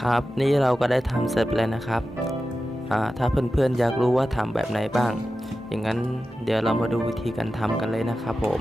ครับ นี่เราก็ได้ทำเสร็จแล้วนะครับ ถ้าเพื่อนๆอยากรู้ว่าทำแบบไหนบ้าง อย่างนั้นเดี๋ยวเรามาดูวิธีการทำกันเลยนะครับผม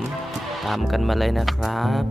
ตามกันมาเลยนะครับ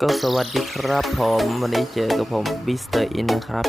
ก็สวัสดีครับผมวันนี้เจอกับผมบิสเตอร์อินนะครับ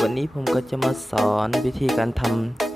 วันนี้ผมก็จะมาสอนวิธีการทำ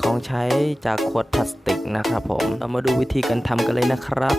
ของใช้จากขวดพลาสติกนะครับผม เรามาดูวิธีการทำกันเลยนะครับ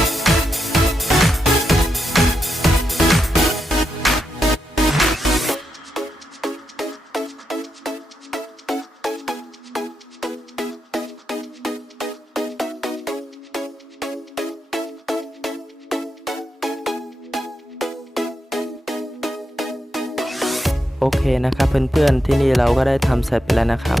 เคนะครับเพื่อนๆที่นี่เราก็ได้ทำเสร็จไปแล้วนะครับ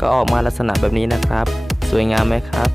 ก็ออกมาลักษณะแบบนี้นะครับ สวยงามไหมครับ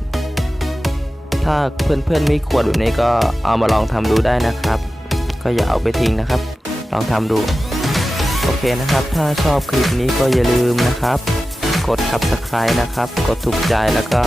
ถ้าเพื่อนๆมีขวดแบบนี้ก็เอามาลองทำดูได้นะครับ ก็อย่าเอาไปทิ้งนะครับ ลองทำดูโอเคนะครับ ถ้าชอบคลิปนี้ก็อย่าลืมนะครับ กด subscribe นะครับ กดถูกใจแล้วก็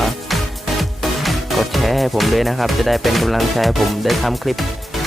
กดแชร์ให้ผมด้วยนะครับ จะได้เป็นกำลังใจให้ผมได้ทำคลิป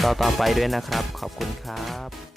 ต่อๆไปด้วยนะครับ ขอบคุณครับ